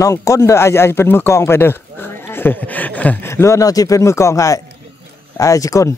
น้องก้นเด้อไอ้ไอ้เป็นมือกองไปเด้อหรือว่าน้องสิเป็นมือกองให้ไอ้สิก้น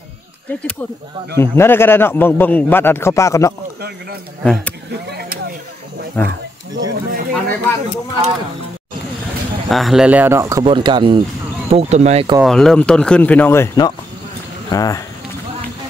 เดี๋ยวจะกดก่อนอืมนั่นก็ได้เนาะบิ่งบิ่งบัตรอัดเข้าปากกันเนาะอ่าอ่าอะแล้วแล้วเนาะขบวนการปลูกต้นไม้ก็เริ่มต้นขึ้นพี่น้องเอ้ยเนาะอ่า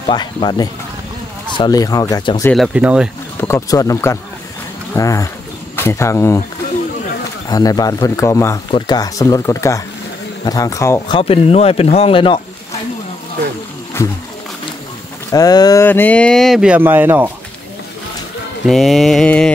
ไปบัดนี้ซาลีเฮาก็จังซีแล้วพี่น้องเอ้ยประกอบส่วนนํกันอ่านี่ทาง ในบ้านเพิ่นก็มากดกาสำรวจกดกาอ่าทางเขาเขาเป็นน่วยเป็นห้องเลยเนาะเออนี่เบียร์ใหม่เนาะนี่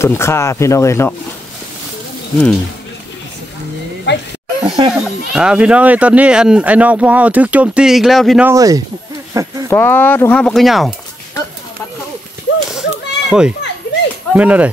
ต้นค่าพี่น้องเอ้ยเนาะอืมอ่าพี่น้องเอ้ยตอนนี้อันไอ้น้องพวกเฮาถึกโจมตีอีกแล้วพี่น้องเอ้ยป๊าทุกห้าปักกระเหยาวเฮ้ยแม่นอะไร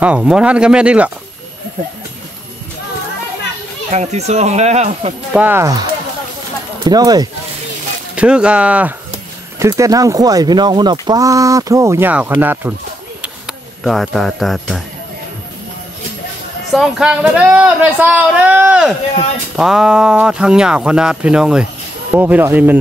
เอ้าหมอท่านก็แม่นอีกละทางที่สองแล้วป้าพี่น้องเอ้ยถึกอ่าถึกเต้นทางขวายพี่น้องหุ่นอะป้าโทยาวขนาดทุนตายตายตายตายสองครั้งแล้วเด้อในสาวเด้อป้าทางยาวขนาดพี่น้องเอ้ยโอ้พี่น้องนี่มัน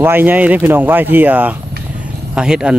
ไหวใหญ่เด้พี่น้องไหวที่อ่าอ่าเฮ็ดอัน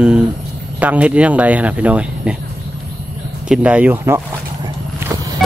ตั้งเฮ็ดอยังใดหั่นน่ะพี่น้องเอ้ยเนี่ย กินได้อยู่เนาะ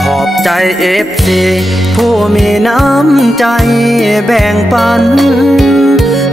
ขอบใจเอฟซีผู้มีน้ำใจแบ่งปัน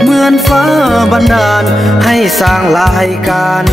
เหมือนฟ้าบันดาล ให้สร้างรายการ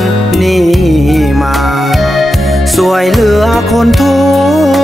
นี้มาสวยเหลือคนทุ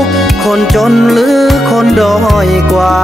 กข์คนจนหรือคนด้อยกว่า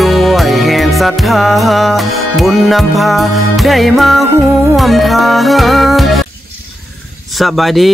ด้วยแห่งศรัทธา บุญนำพาได้มาห่วมทาง สบายดี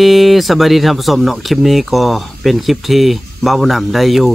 สบายดีท่านผู้ชมเนาะคลิปนี้ก็เป็นคลิปที่บ่าวบุญนำได้อยู่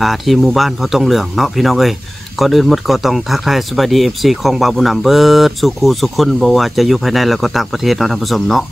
อ่าที่หมู่บ้านพอต้องเหลืองเนาะพี่น้องเอ้ยก่อนอื่นหมดก็ต้องทักทายสบายดี FC ของบ่าวบุญนำเบิร์ดสุขูสุขคนบ่ว่าจะอยู่ภายในแล้วก็ต่างประเทศเนาะท่านผู้ชมเนาะ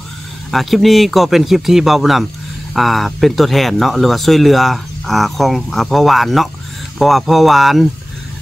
อ่าคลิปนี้ก็เป็นคลิปที่บ่าวบุญนำอ่าเป็นตัวแทนเนาะหรือว่าช่วยเหลืออ่าของอ่าพ่อหวานเนาะเพราะว่าพ่อหวาน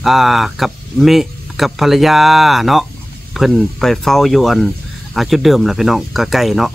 อ่ากับเมกับภรรยาเนาะเพิ่นไปเฝ้าอยู่อันอ่าจุดเดิมแหละพี่น้องก็ใกล้เนาะ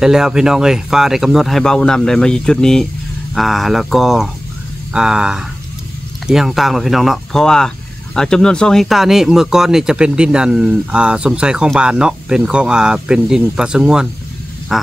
ได้แล้วพี่น้องเอ้ยฟ้าได้กำหนดให้เบานำได้มาอยู่จุดนี้ อ่าแล้วก็อ่าอย่างต่างเนาะพี่น้องเนาะเพราะว่าอ่าจำนวน2เฮกตาร์นี้เมื่อก่อนนี่จะเป็นดินอันอ่าสมใสของบานเนาะเป็นของอ่าเป็นดินปลาสงวนอ่า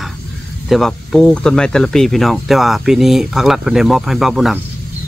แต่ว่าปลูกต้นไม้แต่ละปีพี่น้อง แต่ว่าปีนี้ภาครัฐเพิ่นได้มอบให้เบาบุน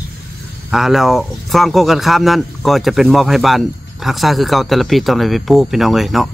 ำอ่าแล้วฟังโกกันข้ามนั้น ก็จะเป็นมอบให้บานรักษาคือเก่าแต่ละปีต้องได้ไปปลูกพี่น้องเอ้ยเนาะ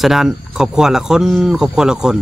ฉะนั้นครอบครัวละคนครอบครัวละคน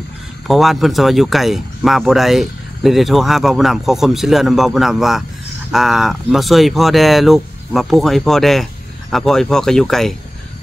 เพราะว่านเพิ่นสวาอยู่ไกลมาบ่ได้เลยได้โทรหาบ่าวบุญนำขอคมสิเลือนำบ่าวบุญนำว่าอ่ามาช่วยพ่อแด่ลูกมาปลูกให้พ่อแด่อ่าพ่อไอ้พ่อก็อยู่ไกล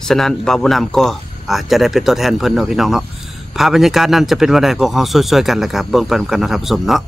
ฉะนั้นบ่าวบุญนำก็อาจจะได้เป็นตัวแทนเพิ่นเนาะพี่น้องเนาะภาพบรรยากาศนั้นจะเป็นวันใดพวกเฮาช่วยๆกันแหละครับเบิ่งไปนำกันเนาะท่านผู้ชมเนาะ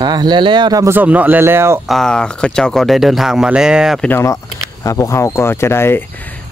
อ่าแล้วแล้วท่านผู้ชมเนาะแล้วแล้วอ่าเขาเจ้าก็ได้เดินทางมาแล้วพี่น้องเนาะอ่าพวกเฮาก็จะได้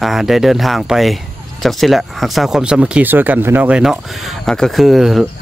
อ่าได้เดินทางไป จังสิแหละรักษาความสามัคคีช่วยกันพี่น้องเลยเนาะอ่าก็คือ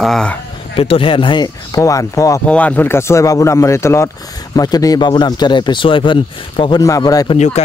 อ่าเป็นตัวแทนให้พ่อวานเพราะว่าพ่อวานเพิ่นก็ช่วยบาบุญนำมาโดยตลอด มาจุดนี้บาบุญนำจะได้ไปช่วยเพิ่นเพอเพิ่นมาบ่ได้เพิ่นอยู่ไกล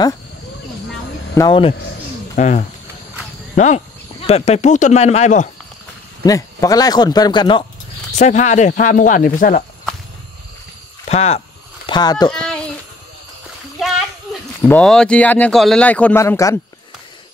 ฮะเนาเนี่ยอ่าน้องไปไปปลูกต้นไม้น้ำไอ้ายบ่นี่ปกันไล่คนไปนำกันเนาะใส่ผ้าเด้ผ้าเมื่อวานนี่ไปใส่ละผ้าผ้าตัวไอ้ยันบ่จิยานยังก่อนไล่ๆคนมาทำกันเ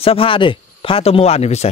สื้อผ้าดิผ้าตัวเมื่อวานนี่ไปใส่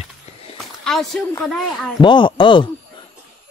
เอาซึมก็ได้ไอ้บ่เออ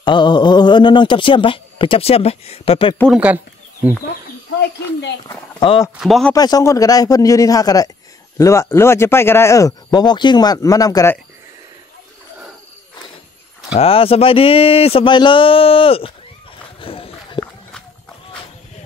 เออเออเออเออน้องๆจับเสียมไปไปจับเสียมไปไปไปพูดนำกันบอกเคยกินเด็กเออบ่เข้าไปสองคนก็ได้เพิ่นอยู่นี่ท่าก็ได้หรือว่าหรือว่าจะไปก็ได้เออบ่พอคิงมามานำก็ได้อ่าสบายดีสบายเลย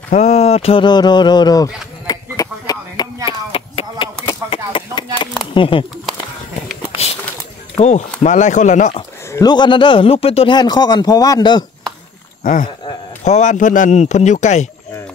เออโถโถโถโถ โอ้มาหลายคนล้วเนาะลูกอันนั้นเด้อลูกเป็นตัวแทนของอันพ่อว่านเด้ออ่าพ่อว่านเพิ่นอันเพิ่นอยู่ไกล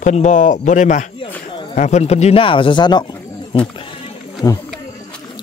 เพิ่นบ่บ่ได้มาอ่าเพิ่นเพิ่นอยู่หน้าว่าซั่นเนาะ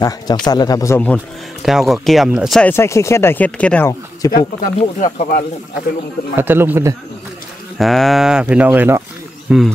อะจังซั่นแล้วท่านผู้ชมพุ่นแต่เฮาก็เกี่ยมใส่ใส่เค็ดได้เค็ดเค็ดให้เฮาสิปลูกประจำหูเถือกขบานเอาไปลุ่มขึ้นมาเอาแต่ลุ่มขึ้นเด้ออ่าพี่น้องเอ้ยเนาะอืม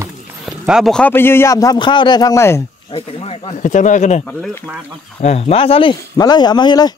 อ่าบ่เข้าไปยื้อยามทำข้าวได้ทางไหน ไอ้จังน้อยก่อนไปจังได๋กันเด้อมันเลือกมากก่อนเออมาซาลีมาเลยเอามาให้เลย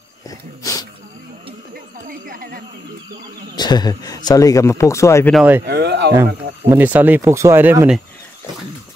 ซาลีก็มาปลูกสวยพี่น้องเอ้ยเออเอาเอ้ามันนี่ซาลีปลูกสวยได้มันนี่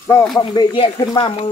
ก็คงได้แยกขึ้นมามือ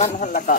นั่นหั่นละก็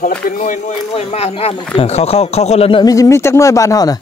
พอเราเป็นหน่วยหน่วยหน่วยมาหน้ามันเป็นอ่าเขาเขาเขาคนละเนอะมีมีจักหน่วยบ้านเฮาน่ะ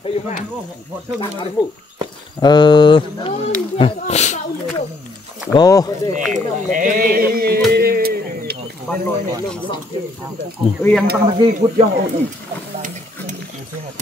เออโอ้ เอียงตั้งตะกี้กุดย่องโอ้ย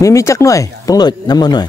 มีมีจักหน่วยต้องโหลดน้ำมันหน่วย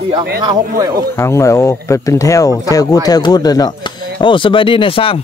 อีเอาห้าหกหน่วยโอ้เอาหน่อยโอ้เป็นเป็นแถวแถวกูดแถวกูดเลยเนาะโอ้สบายดีในสร้าง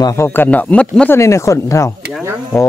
มาพบกันเนาะมัดมัดเท่านี้ในคนเท่าโอ้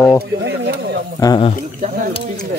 อ่าอ่า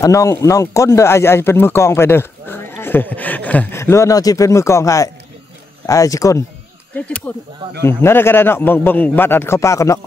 อะน้องน้องก้นเด้อไอไอเป็นมือกองไปเด้อหรือว่าน้องจิเป็นมือกองให้ไอจิก้น เดี๋ยวจะกดนั่นก็ได้เนาะบิ่งบิ่งบัตรอัดเข้าปากกันเนาะ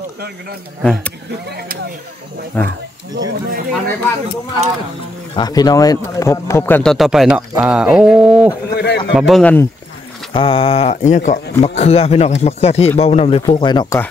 อะพี่น้องเอ้ยพบพบกันตอนต่อไปเนาะอ่าโอ้มาเบิ่งอันอ่าอีหยังก็มะเขือพี่น้องมะเขือที่เบานำเลยปลูกไว้เนาะก็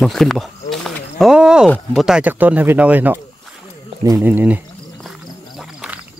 มันขึ้นบ่โอ้บ่ตายจากต้นให้พี่น้องเอ้ยเนาะนี่นี่นี่นี่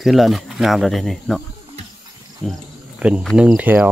ขึ้นแล้วนี่งามแล้วเด้นี่เนาะอืมเป็นหนึ่งแถว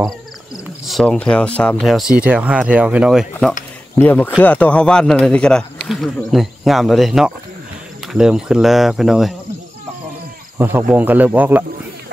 สองแถวสามแถวสี่แถวห้าแถวพี่น้องเอ้ยเนาะเบี้ยมะเขือตัวเฮาบ้านนั่นนี่ก็ได้นี่งามแล้วเด้เนาะเริ่มขึ้นแล้วพี่น้องเอ้ยมันผักบงก็เริ่มออกละ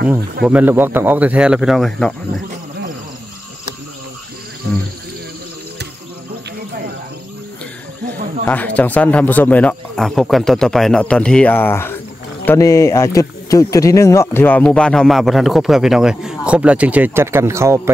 อืมบ่แม่นเริ่มออกต่างออกแท้ๆแล้วพี่น้องเอ้ยเนาะนี่อะจังสั้นทำผู้ชมเลยเนาะอะพบกันตอนต่อไปเนาะตอนที่อ่าตอนนี้อ่าจุดจุดจุดที่หนึ่งเนาะที่ว่าหมู่บ้านเฮามาบ่ทันครบเพื่อพี่น้องเอ้ยครบแล้วจึงจะจัดกันเข้าไป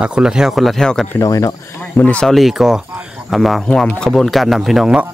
อ่าคนละแถวคนละแถวกันพี่น้องเอ้ยเนาะมื้อนี้เซาลีก็เอามาร่วมขบวนการนำพี่น้องเนาะ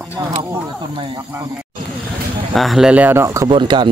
อะแล้วแล้วเนาะขบวนการ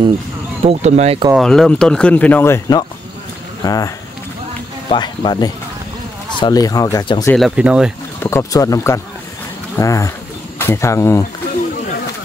ปลูกต้นไม้ก็เริ่มต้นขึ้นพี่น้องเอ้ยเนาะอ่าไปบัดนี้เซาลีเฮาก็จังซี่แล้วพี่น้องเอ้ยประกอบส่วนนํกันอ่านี่ทาง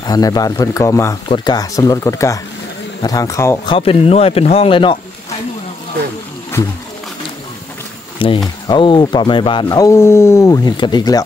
อ่าในบ้านเพิ่นก็มากดกาสำรวจกดกามาทางเขาเขาเป็นหน่วยเป็นห้องเลยเนาะอืม นี่เอาป่าไม้บานเอาเห็นกันอีกแล้ว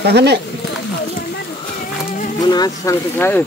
แต่ฮันนี่มันน่าสั่งสิใครเอ้ย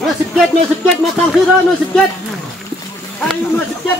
หน่วยสิบเจ็ดหน่วยสิบเจ็ดมาตั้งที่เด้อหน่วยสิบเจ็ดอายุหน่วยสิบเจ็ด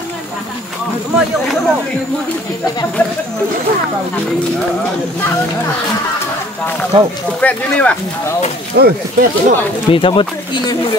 แปดอยู่นี่ป่ะมีทั้งหมด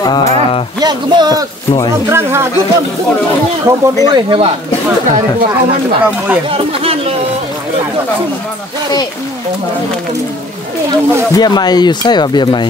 อ่าแย่งก็มาหน่วยรังหาทุกคนเขาบนโอ้ยเห็นป่ะกายนี่ว่าเข้ามันป่ะโอ้ยเบี้ยไม้อยู่ใส่ว่าเบี้ยไม้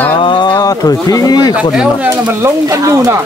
อ๋อถุยพี่คนเนาะมันลงกันอยู่น่ะ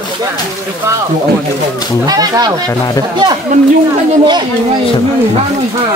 ขนาดเด้อมันยุ่งกันยังไงไงยุ่งบ้านไม่หา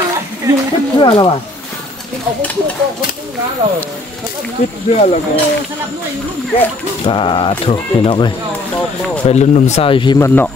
ยุ่งเพื่อแล้วป่ะคิดเพื่อแล้วก็อ่าถูกพี่น้องเอ้ยเป็นรุ่นหนุ่มสาวพี่มันเนาะ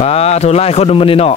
ปลาถูไล่คนดูมันนี่เนาะ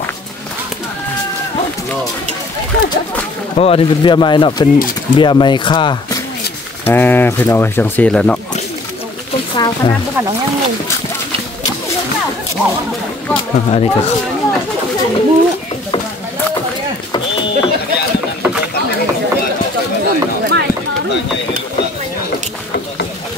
โอ้อันนี้เป็นเบียร์ใหม่เนาะเป็นเบียร์ใหม่ค่าอ่าพี่น้องเอ้จังซี่แหละเนาะคนสาวขนาดบ่คันน้องยังเลยอ่าอันนี้ก็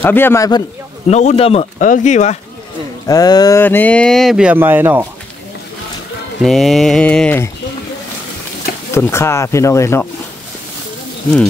เอาเบียร์ใหม่เพิ่นโนอุ่นเดิมอเออกี่วะเออนี่เบียร์ใหม่เนาะนี่ ต้นค่าพี่น้องเอ้ยเนาะอืม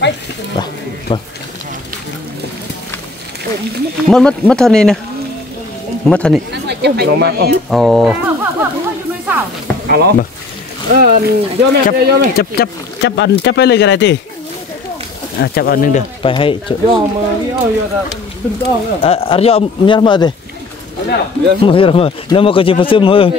ไปไปมันมันมันเท่านี้นะมันเท่านี้อ๋อเออเดี๋ยวแม่จับเดี๋ยวแม่จับจับจับอันจับไปเลยก็ได้ติอะจับอันหนึงเด้อไปให้จุย่อมือเอ้ยเดี๋ยวตึ้งต้องเอออ่ Mơ rồi mà, nó mà có chỉ phát sớm mơ.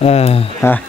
À, à.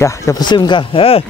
Dạ, cho phát sớm cả. Ê,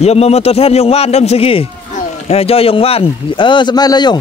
giờ mà mà tôi thét dùng van đâm sự gì. Cho dùng van. Ơ, sắp mai lấy dùng.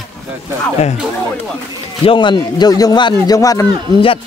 Dùng ăn, dùng dùng van, dùng van nhặt.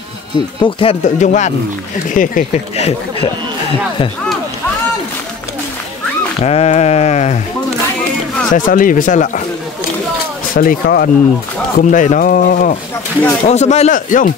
Phúc thèn tự dùng van. À. Sai sao ly với sao lạ. ส่ซาลีไปใส่ละสลีเขาอันคุมได้เนาะโอ้สบายเลยยง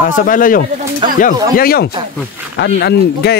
อ่าสบายเลยยงยงยังยงอันอันไก่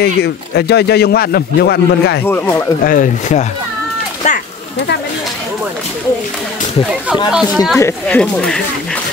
เอ่อจ้อยจ้อยยงวัดนำยงวัดบนไก่โทรบอกละเออเออค่ะแต่จะทำเป็น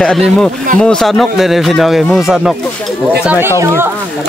อันนี้หมูหมูซานกเลยเนี่ยพี่น้องเอ้ยหมูซานกสมัยเขามี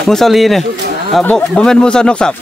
หมูซาลีเนี่ยอะบ่บ่แม่นหมูซานกสับ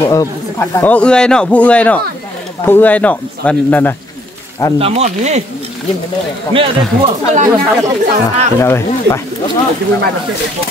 บ่เออโอ้เอื้อยเนาะผู้เอื้อยเนาะ ผู้เอื้อยเนาะอันนั่นน่ะอันตามหมดนี่ยิ้มเลยแม่ได้ทั่วอะพี่น้องเอ้ยไป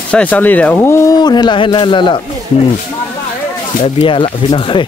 ใส่ซาลีเด้อฮู้เห็นแล้วเห็นแล้วเห็นแล้วอืมได้เบียร์ละพี่น้องเอ้ย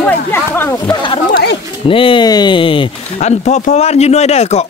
มวยเพี้ยข้างข้างมวยนี่อันพอพอวานอยู่หน่วยได้อเกาะ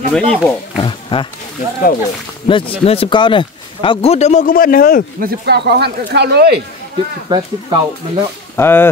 อยู่ในอีโบอะฮะเดี๋ยวเข้าโบเนื้อเนื้อสิบเก้าเนี่ยเอากูเดี๋ยวมึงกูเบิ้ลเฮ้ยมันสิบเก้าเขาหันกันเข้าเลยสิบแปดสิบเก้ามันแล้วเออ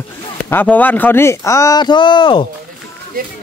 อะพอวันเขานี่อ่าโท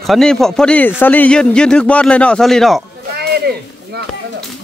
เขานี่พอพอดีซาลียืนยืนทึกบอลเลยเนาะซาลีเนาะไล่ดิเงาะ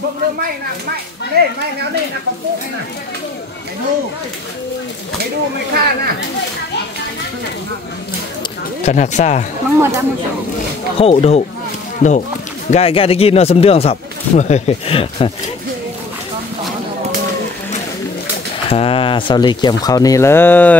บ่งเรื่องไม่นะไม่เล่ไม่แนวนี่นะปะปุ๊กนะไม่ดูไม่ดูไม่ฆ่านะ กันหักซามังหมดแล้วมึงโหโดโดกายกายตะกี้เนาะสำเดืองสับอ่าซาลีเกี่ยมเขานี่เล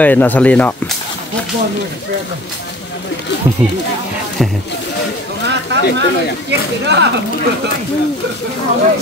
ยเนาะซาลีเนาะ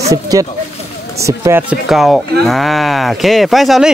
สิบเจ็ดสิบแปดสิบเก้าอ่าโอเค ไปซาลี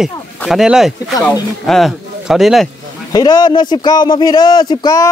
คันนี้เลยสิบเก้าเออเขาดีเลย เฮ้ยเด้อเนื้อสิบเก้ามาพี่เด้อสิบเก้า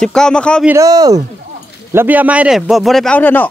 สิบเก้ามาเข้าพี่เด้อแล้วเบียร์ไม่เด้บ่บ่ได้ไปเอาเถอะเนาะ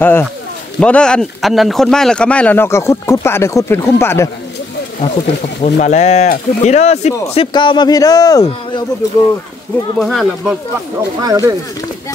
เออบ่เด้ออันอันอันคนไม่แล้วก็ไม่แล้วเนาะก็คุดคุดปะเด้อคุดเป็นคุ้มปะเด้ออ่าคุดเป็นขบคุณมาแล้วพี่เด้อสิบสิบเก้ามาพี่เด้อเอาพวกอยู่กูพวกกูมาห้าน่ะบ่ปักออกมาแล้วเด้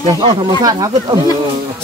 เดี๋ยวเอาธรรมชาติหาก็เอา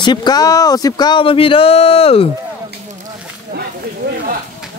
สิบเก้าสิบเก้ามาพี่เด้อ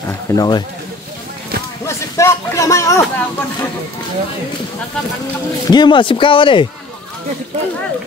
อะพี่น้องเอ้ย สิบแปดก็ไม่เอายืมมาสิบเก้าดิ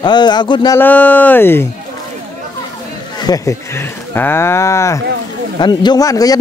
เออเอากุดนาเลยอ่าอันยงว่านก็ยั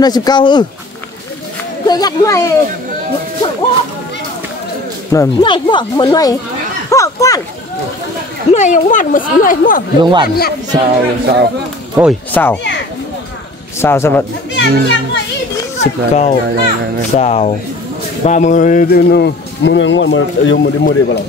ดหน่อยสิบเก้าเออคือยัดหน่วยโอ้หน่อยหน่วยหม้อเหมือนหน่วยห่อก้อนหน่วยยังวันเหมือนห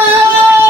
น่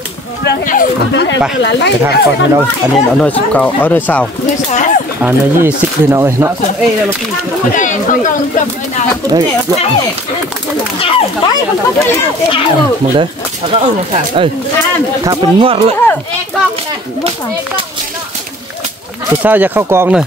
ไปไปทางก่อนพี่น้องอันนี้เอาหน่วยสิบเก้าเอาหน่วยสาวอ่าหน่วยยี่สิบพี่น้องเอ้ยเนาะเอ้ยไปมันก็ได้มึงเด้อเอ้ยถ้าเป็นงวดเลยผู้สาวอย่าเข้ากองเลย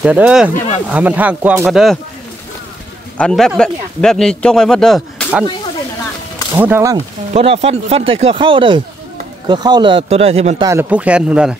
เดี๋ยวเด้อให้มันทางกว้างกันเด้ออันแบบแบบแบบนี้จงไว้หมดเด้ออันโหนทางล่างเพราะว่าฟันฟันแต่เครือเข้าเด้อ เครือเข้าเลยตัวใดที่มันตายแล้วปลุกแทนทุนนั้นน่ะ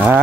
อ่า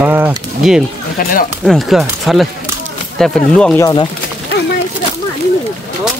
อ่ายิงกันเนาะเออเครือฟันเลย แต่เป็นล่วงย่อเนาะไม่เสือมานี่หนู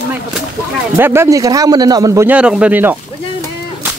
ไม่เขาไก่แบบแบบนี้กระทางมันเนาะมันบ่เยอะดอกแบบนี้เนาะ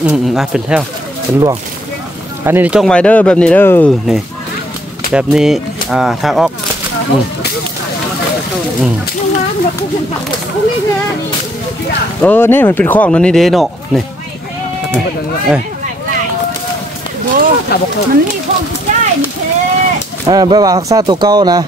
อืมอืมอะเป็นแถวเป็นล่วง อันนี้จงไว้เด้อแบบนี้เด้อนี่แบบนี้อ่าทางออกอืมอืม เออนี่มันเป็นคลองนั่นนี่เด้เนาะนี่เออมันมีของได้นี่แท้เออแบบว่ารักษาตัวเก่านะ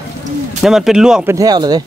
เนี่ยมันเป็นล่วงเป็นแถวเลยเด้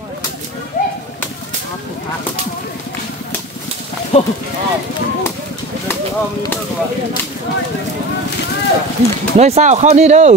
เนยเศร้าเข้านี่เด้อ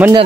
มันจะ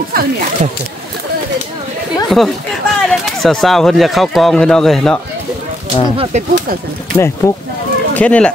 สาวๆเพิ่นจะเข้ากองพี่น้องเลยเนาะอ่าไปปุ๊กกันสินี่พุกเคสนี่แหละ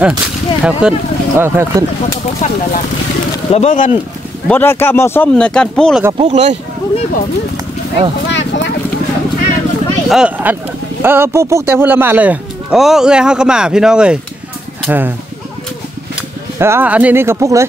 เออแถวขึ้นเออแถวขึ้นแล้วเบิ่งกันบทกรรมมาส้มในการปลูกแล้วก็ปลูกเลยพวกนี้บอกเขาว่าเขาว่าข้ามีไฟเอออันเออเออปลูกปลูกแต่พุ่นละมาเลยโอ้เอื้อยเฮาก็มาพี่น้องเอ้ยเออ เอออะอันนี้นี่ก็ปลูกเลย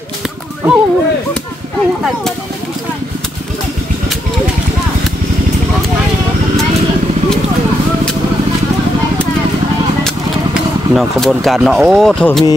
น้องขบวนการเนาะโอ้โถมี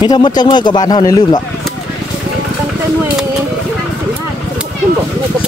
มีทั้งหมดจังหน่วยกับบ้านเฮาในลืมละตั้งแต่หน่วยขึ้นบอกหน่วยกระ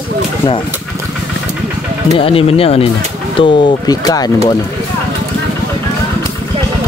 เนี่ยอันนี้มันเนี่ยอันนี้นะโตปีกายนี่บ่นี่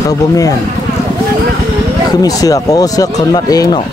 เขาบ่แม่น คือมีเสือกโอ้เสือกคนมัดเองเนาะ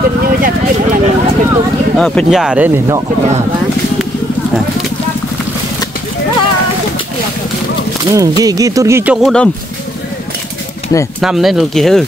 เป็นเนื้อยักษ์เป็นอะไรเนี่ยเป็นตุ๊กเออเป็นยาได้นี่เนาะอ่าอ่าอืมกี่กี่ตุดกี่จกอุดมนี่นำในตุดกี่ฮือ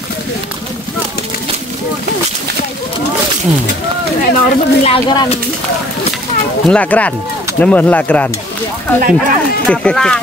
ไอ้น้องมันมีลากรันลากรันน้ำเหมือนลากรันลากรันลาบลา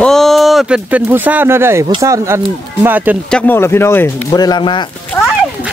โอ้ยเป็นเป็นผู้สาวเนาะได้ผู้สาวอันมาจนจักโมงแล้วพี่น้องเอ้ยบ่ได้ล้างหน้า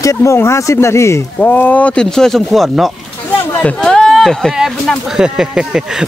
เจ็ดโมงห้าสิบนาทีก็ตื่นช่วยสมควรเนาะเรื่องเลยเออไอ้บุญนำ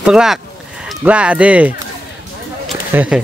ปึกลากกล้าเด้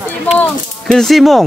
สี่โมงคือสี่โมง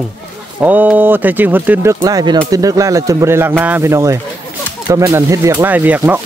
โอ้แต่จริงเพิ่นตื่นดึกไล่พี่น้องตื่นดึกไล่แล้วจนบ่ได้ล้างหน้าพี่น้องเอ้ยก็แม่นอันเฮ็ดเวียกไล่เวียกเนาะ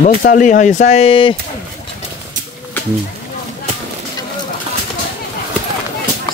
เบิ่งซาวลี่เฮาอยู่ใส่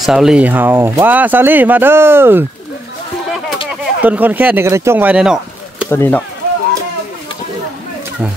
อืมซาวลี่เฮาว่าซาวลี่มาเด้อต้นคนแค่นี่ก็ได้จ้องไว้ในเนาะต้นนี้เนาะอ่า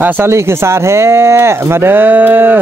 อ่าซาวลี่คือซาแท้มาเด้อ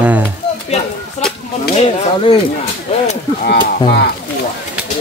อ่าสาลี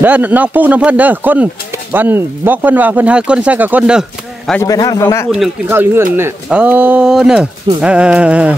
เด้อน้องปุ๊กน้ำเพิ่นเด้อคนบันบอกเพิ่นว่าเพิ่นให้คนใส่กับคนเด้ออาจจะเป็นทางทางนั้นคุณยังกินข้าวอยู่เฮือนเนี่ยเออเนอะเออ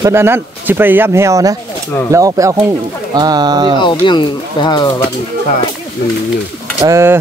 เออเออเพิ่นอันนั้นสิไปย่ำแฮวนะแล้วออกไปเอาของอ่านี่เอาไปยังไปหาวันข้าหนึ่งหนึ่งเออ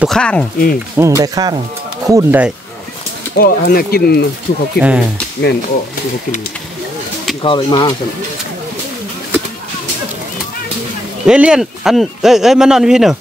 ตุกข้างอืมอืมได้ข้างคูนได้ โอ้อันนี้กินชูเขากินเออ แม่นโอ้ชูเขากินกินข้าวเลยมาสั่นเอ้ยเลียนอันเอ้ยเอ้ยมานอนพี่เนอะ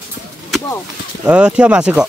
เออเที่ยวมาสิเกาะ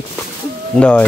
โดย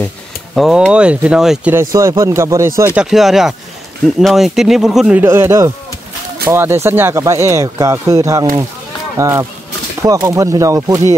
โอ้ยพี่น้องเอ้ยจะได้ช่วยเพิ่นกับบ่ได้ช่วยจักเทื่อเด้อ น้องติดนี้บุญคุณอยู่เด้อเอเด้อเพราะว่าได้สัญญากับไอเอก็คือทางพวกของเพิ่นพี่น้องผู้ที่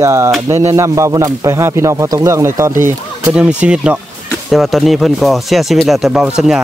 ได้แนะนำบ่าวบ่นำไปหาพี่น้องพอตรงเรื่องในตอนที่เพิ่นยังมีชีวิตเนาะแต่ว่าตอนนี้เพิ่นก็เสียชีวิตแล้วแต่บ่าวสัญญา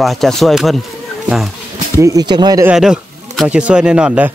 ว่าจะช่วยเพิ่นอ่าอีกจักน่อยเด้อเอเด้อน้องจะช่วยแน่นอนเด้อ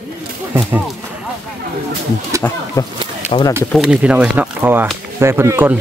อะเดี๋ยวเอาหนักจะพุกนี่พี่น้องเอ้ยเนาะเพราะว่าได้เพิ่นก้น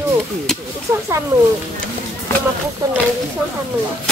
ช่องสามมือจะมาปุ๊กกันไหนช่องสามมือก้นลยช่องสามมือ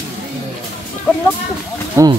คือมือ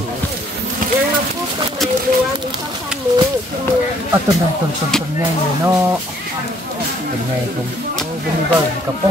เอาต้นใดต้นต้นต้นใหญ่เลยเนาะเป็นไงผมโอ้บ่มีเบิ่งกับป้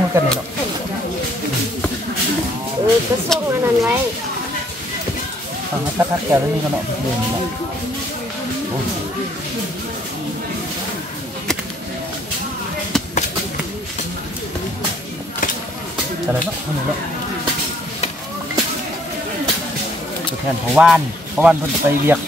ตัวแทนของวานเพราะวานเพิ่นไปเวียก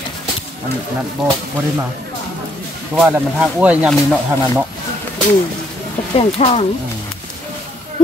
อันนั้นบ่บ่ได้มาเพราะว่าแล้วมันทางอ้วยยามนี้เนาะทางนั้นเนาะอืมตกแต่งทาง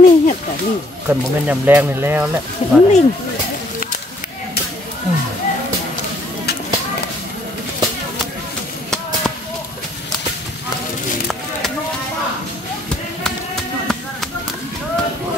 นี่เห็ดแต่นี่เกินโมเมนต์ยำแรงนี่แล้วแหละเห็ดลิง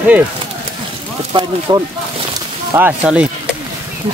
เฮ้ไปหนึ่งต้น ไปสลี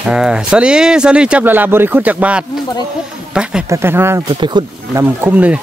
อ่าสลีสลีจับละลาบริคุดจากบาทบริคุดไปไปไปไปทางล่างไปไปคุดนำคุ้มเลย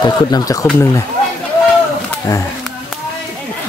ไปคุดนำจากคุ้มหนึ่งเลยอ่า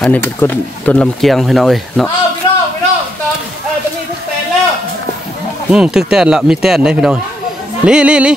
อันนี้เป็นต้นต้นลำเกียงพี่น้องเอ้ยเนาะเอาพี่น้องพี่น้องตอนเออตอนนี้ทุกแสนแล้วอืมถึกแต้นละมีแต้นได้พี่น้องลีลีลี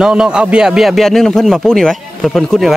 น้องน้องเอาเบียร์เบียร์เบียร์นึงน้ำเพิ่นมาปูนี่ไว้เเพิ่นเพิ่นขุดยังไง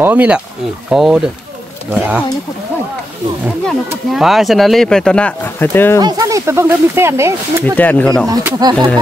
อ๋อมีแล้วโอ้เด้อเดี๋ยวอะ ไปสนาลีไปตอนน่ะให้เติมไอ้ฉันนี่ไปเบิ่งเด้อมีแฟนเด้มีแต้นเขาเนาะเออ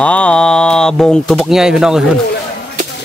อ๋อบงตัวบักใหญ่พี่น้องเอ้ยคุณ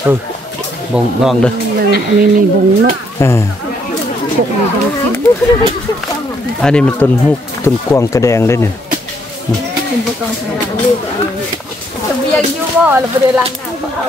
เออบงลองเด้อมีมีบงเนาะเอออันนี้มันต้นฮุกต้นกวางกระแดงเลยเนี่ยจะเบียงยูบ่แล้วบ่ได้ล้างน้ำเอา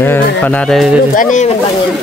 เออปานาได้ได้อันนี้มันบางอย่าง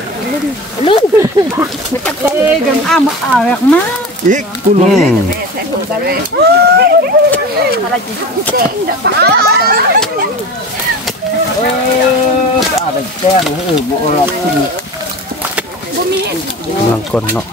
เอ้ยกันอ้ามาอ่าอยากมาอีกคุณอืมอะไรจิแดงดอกอะไรแก้งเออบ่รับคุณกำลังกลเนาะ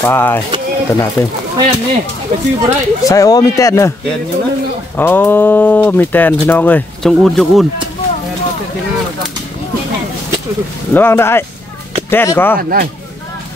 ไป ตนาเต็มแม่นนี่ไปซื้อบ่ได้ใส่โอ้มีแตนเนอะเด่นอยู่นะโอ้มีแตนพี่น้องเอ้ยจงอุ่นจงอุ่นระวังได้แตนก็ได้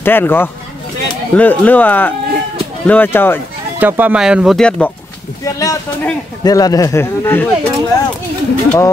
แตนก็หรือหรือว่าหรือว่าเจ้าเจ้าป้าใหม่มันบ่เตียดบ่เปลี่ยนแล้วตัวหนึงเนี่ยละเด้อโอ้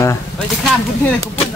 อะไปจะข้ามพื้นที่เลยกูปุ่น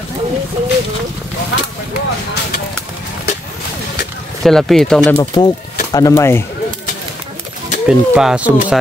แต่ละปีต้องได้มาปลูกอนามัย เป็นป่าซุ่มไซ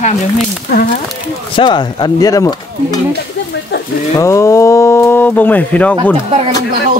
ข้ามยังไม่ใช่ป่ะอันเดียดอะหมดโอ้บงไหมพี่น้องพุ่นตัดกันลงเรา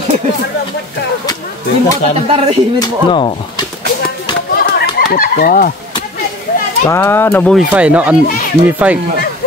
มีหมอตัดตัดได้มีหมอเนาะเก็บปลาปลาเนาะบ่มีไฟเนาะอันมีไฟ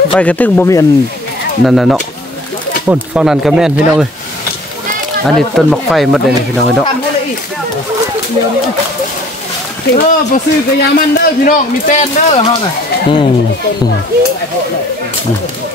ไฟกระตึกบ่มีอันนั่นน่ะเนาะพุ่นฝั่งนั้นก็แม่นพี่น้องเอ้ยอันนี้ต้นมักไฟหมดเลยนี่พี่น้องเอ้ยเนาะ เออไปซื้อกระยามันเด้อพี่น้อง มีแตนเด้อเฮาน่ะอืม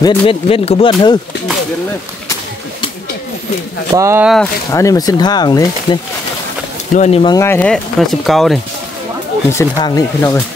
เว้นเว้นเว้นกระเบื้อนเฮ้ยปลาอันนี้มันเส้นทางนี่นี่นวลนี่มาง่ายแท้มาสิบเก้านี่มีเส้นทางนี่พี่น้องเอ้ย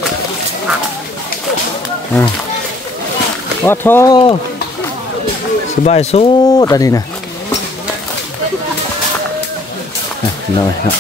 อ่าโอ้โทสบายสุดอันนี้นะอะ พี่น้องเอ้ยเนาะ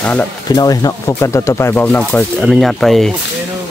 เอาละพี่น้องเอ้ยเนาะพบกันต่อต่อไปบอมนำก็อนุญาตไป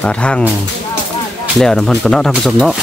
หาทางแล้วนำเพิ่นก็เนาะท่านผู้ชมเนาะ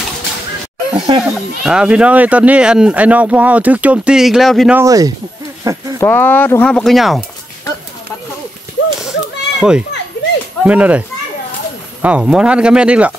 อ่าพี่น้องเอ้ยตอนนี้อันไอ้น้องพวกเฮาถูกโจมตีอีกแล้วพี่น้องเอ้ยปอทุกห้าปักกระเหยาวเฮ้ยแม่นอะไรเอ้าหมอท่านก็แม่นอีกละ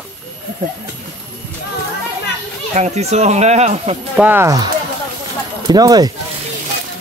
ทางที่สองแล้วป้าพี่น้องเอ้ย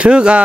ถึกอ่า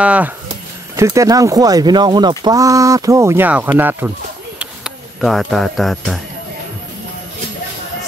ถึกเต้นทางขวายพี่น้องพุ่นน่ะป้าโทยาวขนาดทุนตายตายตายตาย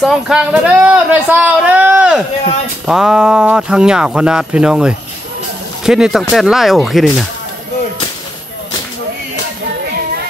สองข้างแล้วเด้อไรสาวเด้อป้าทางยาวขนาดพี่น้องเอ้ยแค่นี้ตั้งเต้นไล่โอ้แค่นี้นะ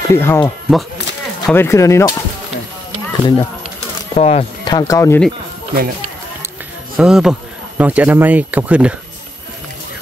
พี่เฮาบ่เขาเป็นขึ้นอันนี้เนาะขึ้นอันนี้เนาะเพอทางเก่าอยู่นี่นี่นะเออบ่น้องจะอนามัยกลับขึ้นเด้อ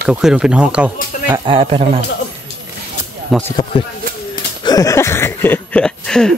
กลับขึ้นมันเป็นห้องเก่าอะอะไปทางนั้น น้องสิกลับขึ้น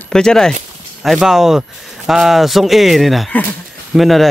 ไปจะได้ไอ้เบาอ่าทรงเอนี่นะแม่นอะไร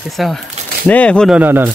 ไอ้สาวเน่พูดนนน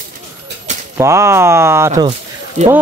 ป้าโถโอ้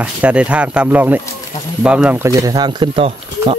อยู่เทึงพูดนะเห็นบ่นี่นี่นี่ป้าสมนำสมเนื้อขนาดเนาะสมนำสมอ้าวนะสมนำสมเนื้อขนาดเนาะอะพี่น้องเอ้ยอะจะได้ทางตามลองนี่บามนำก็จะได้ทางขึ้นต่อเนาะ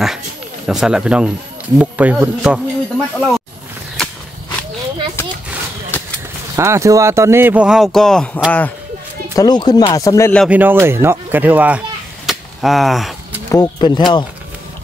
อะจังสันแหละพี่น้องบุกไปพุ่นต่ออุ้ยตะมัดเอาเราห้าสิบอ่าถือว่าตอนนี้พวกเราก็อ่าทะลุขึ้นมาสำเร็จแล้วพี่น้องเอ้ยเนาะก็ถือว่าอ่าปลูกเป็นแถว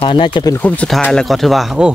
อ่าน่าจะเป็นคุ้มสุดท้ายแล้วก็ถือว่าโอ้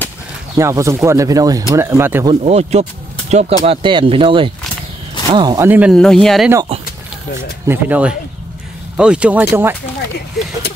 ยาวพอสมควรเลยพี่น้องเอ้ยวันนี้มาแต่พุ่นโอ้จบ จบกับอาเต้นพี่น้องเอ้ยอ้าวอันนี้มันโนเฮียได้เนาะนี่พี่น้องเอ้ยโอ้ยจงไว้จงไว้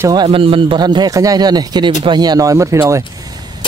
จงไว้มันมันบ่ทันแพ้ขยายเท่านี่แค่นี้เป็นปลาเฮียน้อยหมดพี่น้องเอ้ย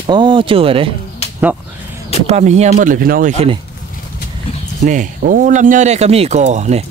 โอ้เจอไว้เด้เนาะเป็นปลามีเฮียหมดเลยพี่น้องเอ้ยแค่นี้นี่โอ้ลำไยได้ก็มีก่อนี่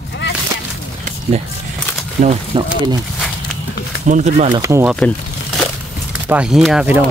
นี่โน่เนาะที่นี่หมุนขึ้นมาแล้วหัวเป็นปลาเฮียพี่น้อง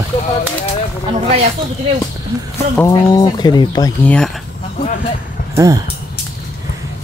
อันไรอยากสู้ไปเร็วโอ้แค่นี้ปลาเฮียอ่าโอ้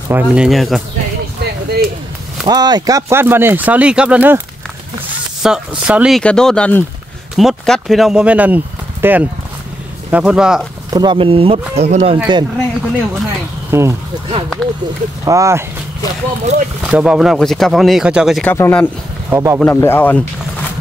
ไว้มันเยอะๆก่อนไปกลับกันมานี่ซาลี่กลับแล้วเนอะซาลี่กระโดดอันมดกัดพี่น้องโมเมนต์อันเต้นนะเพิ่อนว่าเพิ่อนว่ามันมดเออเพิ่อนว่ามันเต้น này cái liều cái này อืมไปเจ้าบ่าวบุญนำก็สิกลับทางนี้เขาเจ้าก็สิกลับทางนั้นเขาบ่าวบุญนำได้เอาอัน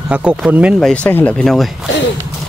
อากกพลเม้นไว้ใส่แหละพี่น้องเอ้ย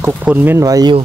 กกพลเม้นไว้อยู่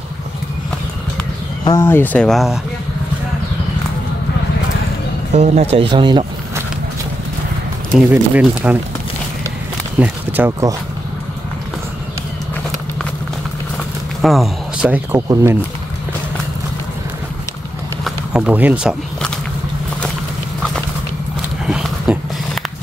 อ้าอยู่ใส่ว่า ออน่าจะอยู่ทางนี้เนาะนี่เว้นเว้นทางนี้เนี่ยพระเจ้าก็อ้าวใส่กกพลเมนเอาโบเห็นสัม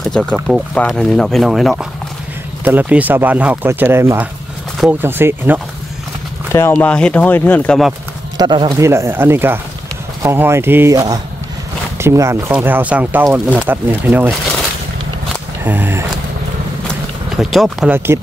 ก็จะกระปลูกปลาทันนี้เนาะพี่น้องเนาะแต่ละปีสาบานเฮาก็จะได้มาปลูกจังสิเนาะถ้าเอามาเฮ็ดห้อยเทือนก็มาตัดเอาทางที่แหละอันนี้ก็ห้องห้อยที่อ่า ทีมงานของที่เฮาสร้างเต้านั่นนะตัดเนี่ยพี่น้องเอ้ยเพื่อจบภารกิจ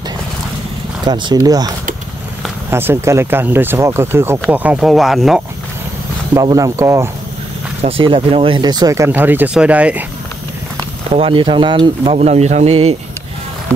การช่วยเหลือหาซึ่งกันและกัน โดยเฉพาะก็คือครอบครัวของพ่อวานเนาะบาบุญนำก็จังซีแหละพี่น้องเอ้ยได้ช่วยกันเท่าที่จะช่วยได้พราะวันอยู่ทางนั้นบาบุญนำอยู่ทางนี้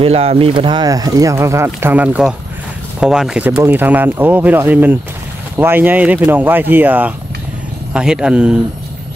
เวลามีปัญหาอีกอย่างทางทางนั้นก็เพอวันก็จะเบิ่งอยู่ทางนั้น โอ้พี่น้องนี่มันไหวใหญ่เด้พี่น้องไหวที่อ่าเฮ็ดอัน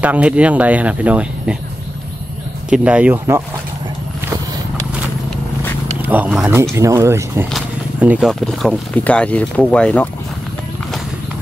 ตังเฮ็ดอหยังใดหั่นนะพี่น้องเอ้ยนี่กินได้อยู่เนาะออกมานี่พี่น้องเอ้ยนี่อันนี้ก็เป็นของปีกายที่ปลูกไว้เนาะ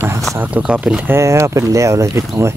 อ่ารักษาตัวก็เป็นแถวเป็นแล้วเลยพี่น้องเอ้ย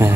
อ่า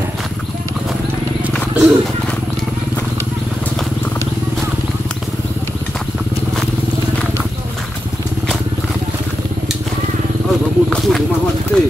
เออผมพูดพูดมาฮอดเต้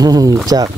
อืมจาก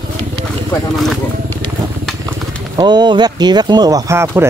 โอ้แวกกี่แวกเมื่อว่าพาผู้ใด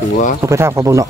หัวเอาไปทางพระบุญเนาะ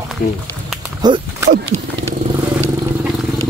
เฮ้ยเอ้ย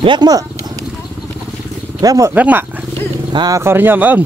แวกเมื่อแวกเมื่อแวกมาอ่าขออนุญาตเอิ่ม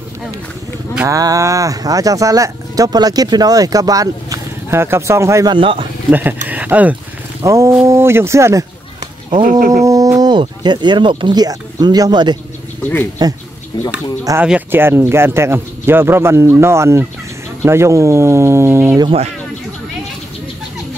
อ่าเอาจังสันแหละจบภารกิจพี่น้องเอ้ยกลับบ้านเอ่อกับซองไฟมันเนาะเออโอ้ยงเสื้อเนี่ยโอ้ยยันหมดผมจีผมยอมหมดดิ นี่เอ้ยผมยกมือ à việc chuyện gan tẹn giờ bro mình nó ăn nó dùng dùng mẹ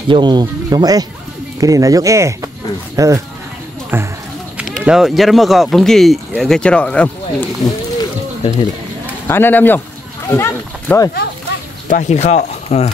dùng dùng mẹ cái này là dùng e ừ à đâu giờ mà có bấm gì cái chỗ đó không anh anh em dùng rồi ไปกินข้าวอ่า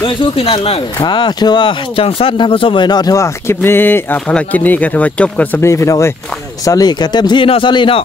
rồi xuống khi nào nào อ่าถือว่าจังสั้นท่านผู้ชมเอ้ยเนาะถือว่าคลิปนี้อ่าภารกิจนี้ก็ถือว่าจบกันสำนี้พี่น้องเอ้ยซาลีก็เต็มที่เนาะซาลีเนาะ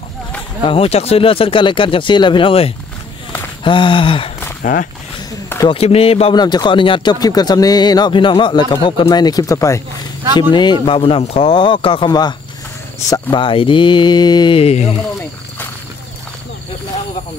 อ่าฮู้จักช่วยเหลือซึ่งกันและกันจักซี่แหล้วพี่น้องเอ้ยอ่าฮะตัวคลิปนี้บ่าวบุญนำจะขออนุญาตจบคลิปกันสำนี้เนาะพี่น้องเนาะแล้วก็พบกันใหม่ในคลิปต่อไป คลิปนี้บ่าวบุญนำขอกล่าวคำว่าสบายดี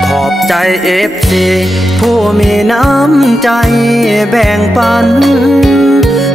ขอบใจเอฟซีผู้มีน้ำใจแบ่งปัน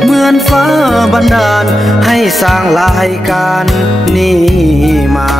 เหมือนฟ้าบันดาลให้สร้างรายการนี้มา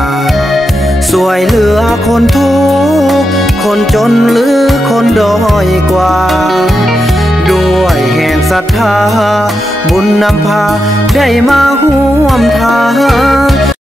สวยเหลือคนทุกคนจนหรือคนด้อยกว่า ด้วยแห่งศรัทธา บุญนำพาได้มาห่วมทาง